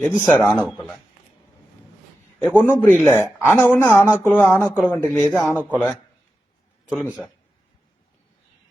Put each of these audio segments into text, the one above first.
எது சார் ஆணவ கொலை எனக்கு ஒன்றும் புரியல ஆணவன்னா ஆணவக்குலை ஆணவக்குலவன்றீங்களே எது ஆணவக்கொலை? சொல்லுங்க சார்.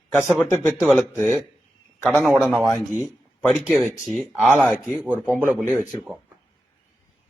கஷ்டப்பட்டு பெத்து வளர்த்து கடனை உடனே வாங்கி படிக்க வச்சு ஆளாக்கி ஒரு பொம்பளை புள்ளைய வச்சிருக்கோம்.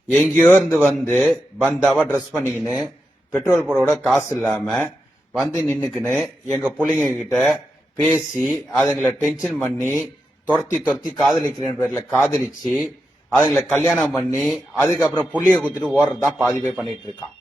எங்கேயோ இருந்து வந்து பந்தாவா ட்ரெஸ் பண்ணிக்கின்னு பெட்ரோல் போட காசு இல்லாம வந்து நின்னுக்குன்னு எங்க பிள்ளைங்க கிட்ட பேசி அதுங்களை டென்ஷன் பண்ணி துரத்தி துரத்தி காதலிக்கிறேன் பேர்ல காதலிச்சு அதுங்களை கல்யாணம் பண்ணி அதுக்கப்புறம் புள்ளிய குத்துட்டு ஓடுறது தான் பாதி பேர் பண்ணிட்டு இருக்கான்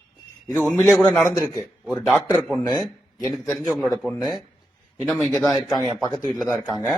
இது உண்மையிலேயே கூட நடந்திருக்கு. ஒரு டாக்டர் பொண்ணு எனக்கு தெரிஞ்சவங்களோட பொண்ணு இன்னமும் இங்கே தான் இருக்காங்க என் பக்கத்து வீட்டில் தான் இருக்காங்க.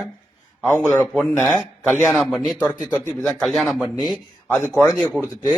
அவங்களோட பொண்ணை கல்யாணம் பண்ணி துரத்தி துரத்தி இப்படிதான் கல்யாணம் பண்ணி அது குழந்தைய கொடுத்துட்டு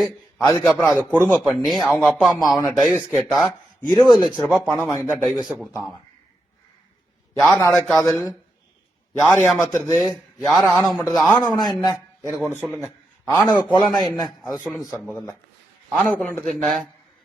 அதுக்கப்புறம் அதை கொடுமை பண்ணி அவங்க அப்பா அம்மா அவனை டைவர்ஸ் கேட்டா இருபது லட்ச ரூபாய் பணம் வாங்கி தான் டைவர்ஸை கொடுத்தான் அவன். யார் நாடக காதல் யார் ஏமாத்துறது? யார் ஆணவம் பண்றது? ஆணவனா என்ன? எனக்கு ஒன்று சொல்லுங்க. ஆணவ கொலைனா என்ன? அதை சொல்லுங்க சார் முதல்ல. ஆணவ கொலைன்றது என்ன?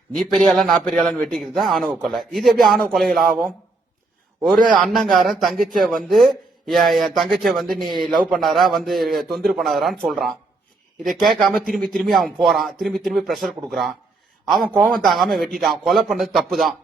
நீ பெரிய ஆளா நான் பெரிய ஆளான்னு வெட்டிக்கிறது தான் ஆணவ கொலை. இது எப்படி ஆணவ கொலைகள் ஆகும்? ஒரு அண்ணங்காரன் தங்கச்சிய வந்து என் என் தங்கச்சிய வந்து நீ லவ் பண்ணாரா? வந்து தொந்தரவு பண்ணாரான்னு சொல்றான். இதை கேட்காம திரும்பி திரும்பி அவன் போறான். திரும்பி திரும்பி ப்ரெஷர் கொடுக்குறான். அவன் கோவம் தாங்காம வெட்டிட்டான். கொலை பண்ணது தப்பு தான்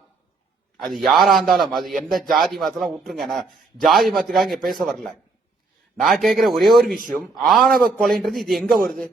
அது யாரா இருந்தாலும் அது எந்த ஜாதி மதத்தெல்லாம் விட்டுருங்க. நான் ஜாதி மதத்துக்காக இங்க பேச வரல. நான் கேட்கிற ஒரே ஒரு விஷயம் ஆணவ கொலைன்றது இது எங்க வருது?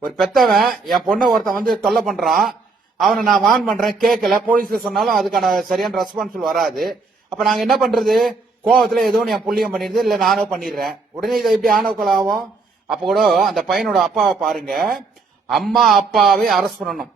ஒரு பெத்தவன் என் பொண்ணை ஒருத்தன் வந்து தொல்லை பண்றான். அவனை நான் வான் பண்றேன் கேட்கல போலீஸ்ல சொன்னாலும் அதுக்கான சரியான ரெஸ்பான்சிபிள் வராது. அப்ப நாங்க என்ன பண்றது? கோவத்துல ஏதோ என் புள்ளியம் பண்ணிடுது இல்ல நானும் பண்ணிடுறேன். உடனே இதை எப்படி ஆணவ கொலை ஆகும்? அப்ப கூட அந்த பையனோட அப்பாவை பாருங்க. அம்மா அப்பாவை அரெஸ்ட் பண்ணணும்.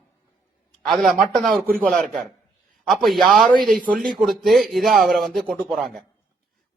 அதுல மட்டும்தான் அவர் குறிக்கோளா இருக்காரு. அப்ப யாரோ இதை சொல்லி கொடுத்து இதை அவரை வந்து கொண்டு போறாங்க.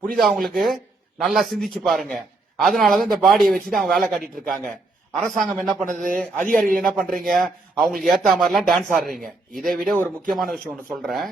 புரியுதா உங்களுக்கு? நல்லா சிந்திச்சு பாருங்க. அதனாலதான் இந்த பாடியை வச்சுட்டு அவங்க வேலை காட்டிட்டு இருக்காங்க. அரசாங்கம் என்ன பண்ணுது? அதிகாரிகள் என்ன பண்றீங்க? அவங்களுக்கு ஏத்த மாதிரிலாம் டான்ஸ் ஆடுறீங்க. இதை விட ஒரு முக்கியமான விஷயம் ஒன்று சொல்றேன்.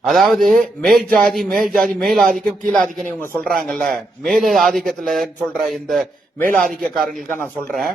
அதாவது மேல் ஜாதி மேல் ஜாதி மேல் ஆதிக்கம் கீழ ஆதிக்கம் இவங்க சொல்றாங்கல்ல. மேல் ஆதிக்கத்துல சொல்ற இந்த மேல் ஆதிக்கக்காரங்களுக்கு தான் நான் சொல்றேன்.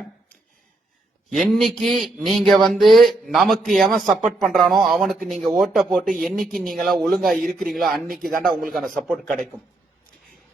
என்னைக்கு நீங்க வந்து நமக்கு எவன் சப்போர்ட் பண்றானோ அவனுக்கு நீங்க ஓட்ட போட்டு என்னைக்கு நீங்களா ஒழுங்கா இருக்கிறீங்களோ அன்னைக்கு தாண்டா உங்களுக்கான சப்போர்ட் கிடைக்கும்.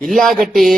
இல்லாகட்டி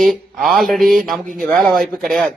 ஆல்ரெடி நமக்கு இங்க வேலை வாய்ப்பு கிடையாது.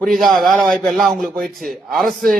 புரியுதா? வேலை வாய்ப்பு எல்லாம் அவங்களுக்கு போயிடுச்சு. அரசு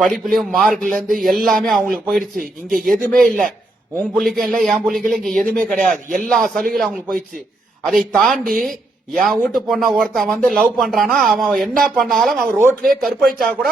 படிப்புலயும் மார்க்ல இருந்து எல்லாமே அவங்களுக்கு போயிடுச்சு. இங்க எதுவுமே இல்ல. உன் புள்ளிக்கும் இல்ல என் புள்ளிக்கும் இங்க எதுவுமே கிடையாது. எல்லா சலுகைகளும் அவங்களுக்கு போயிடுச்சு. அதை தாண்டி என் வீட்டு பொண்ண ஒருத்தன் வந்து லவ் பண்றானா அவன் என்ன பண்ணாலும் அவன் ரோட்லயே கற்பழிச்சா கூட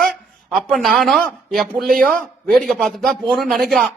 அப்ப நானும் என் புள்ளையும் வேடிக்கை பார்த்துட்டு தான் போகணும்னு நினைக்கிறான்.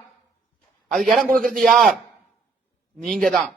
அதுக்கு இடம் கொடுக்கறது யார்? நீங்க தான்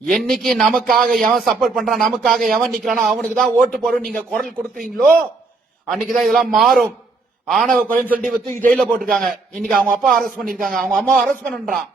என்னைக்கு நமக்காக எவன் சப்போர்ட் பண்றான் நமக்காக எவன் நிக்கிறானோ அவனுக்கு தான் ஓட்டு போடும் நீங்க குரல் கொடுக்குறீங்களோ அன்னைக்கு தான் இதெல்லாம் மாறும். ஆணவ குறைன்னு சொல்லிட்டு தூக்கி ஜெயில போட்டிருக்காங்க. இன்னைக்கு அவங்க அப்பா அரெஸ்ட் பண்ணிருக்காங்க அவங்க அம்மா அரெஸ்ட் பண்ணுறான்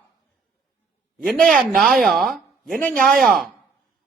என்னையா நியாயம்? என்ன நியாயம்?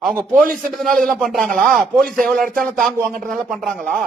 அவங்க போலீஸ்ன்றதுனால இதெல்லாம் பண்றாங்களா? போலீஸ் எவ்வளவு அடிச்சாலும் தாங்குவாங்கன்றதுனால பண்றாங்களா?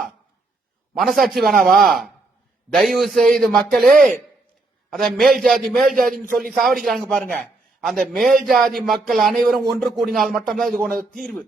மனசாட்சி வேணாவா? தயவு செய்து மக்களே அத மேல் ஜாதி மேல் ஜாதின்னு சொல்லி சாவடிக்கிறாங்க பாருங்க. அந்த மேல் ஜாதி மக்கள் அனைவரும் ஒன்று கூடினால் மட்டும்தான் இது ஒன்று தீர்வு.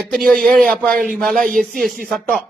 எத்தனையோ ஏழை அப்பாவிகள் மேல எஸ்சி எஸ்டி சட்டம்.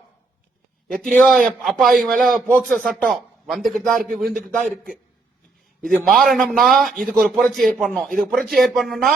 எத்தனையோ அப்பாவிங்க மேல போக்சோ சட்டம். வந்துகிட்டு தான் இருக்கு விழுந்துகிட்டு தான் இருக்கு. இது மாறணும்னா இதுக்கு ஒரு புரட்சி ஏற்படணும். இது புரட்சி ஏற்படணும்னா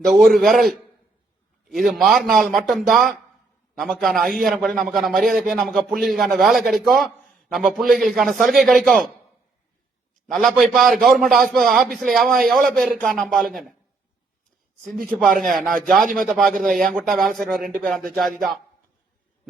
இந்த ஒரு விரல். இது மாறினால் மட்டும்தான் நமக்கான அங்கீகாரம் கிடைக்கும் நமக்கான மரியாதை கிடைக்கும் நமக்கு பிள்ளைகளுக்கான வேலை கிடைக்கும் நம்ம பிள்ளைகளுக்கான சலுகை கிடைக்கும். நல்லா போய் பாரு கவர்மெண்ட் ஆபீஸ்ல எவன் எவ்வளவு பேர் இருக்கான் நம்ம ஆளுங்கன்னு. சிந்திச்சு பாருங்க. நான் ஜாதி மதத்தை பாக்குறதுல என் கூட்ட வேலை செய்யற ரெண்டு பேர் அந்த ஜாதி தான்.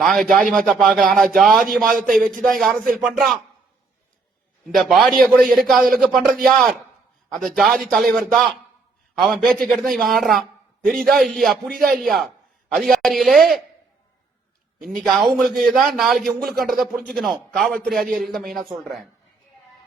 நாங்க ஜாதி மதத்தை பார்க்கல ஆனா ஜாதி மதத்தை வச்சுதான் இங்க அரசியல் பண்றான். இந்த பாடியை கூட எடுக்காதவளுக்கு பண்றது யார்? அந்த ஜாதி தலைவர் தான். அவன் பேச்சு கேட்டு தான் இவன் ஆடுறான். தெரியுதா இல்லையா? புரியுதா இல்லையா? அதிகாரிகளே இன்னைக்கு அவங்களுக்கு தான் நாளைக்கு உங்களுக்குன்றத புரிஞ்சுக்கணும். காவல்துறை அதிகாரிகள் தான் மெயினா சொல்றேன்.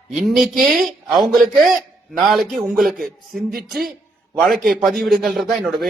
இன்னைக்கு அவங்களுக்கு நாளைக்கு உங்களுக்கு சிந்திச்சு வழக்கை பதிவிடுங்கள்ன்றது தான் என்னோட வே-